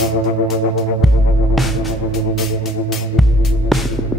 Thank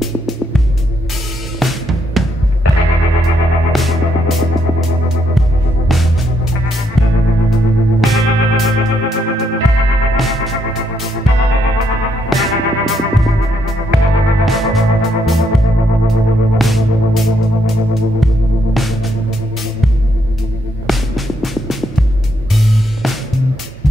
you.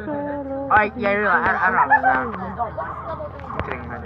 Alright, yeah, you're right. I, I don't sound. I'm kidding, I.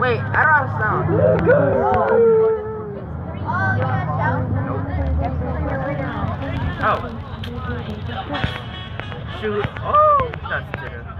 Wait, I don't have sound. Oh. Shoot. Oh.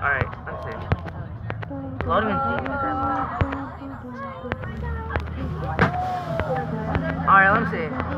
Alright, let's see. Loading. Alright, let me see.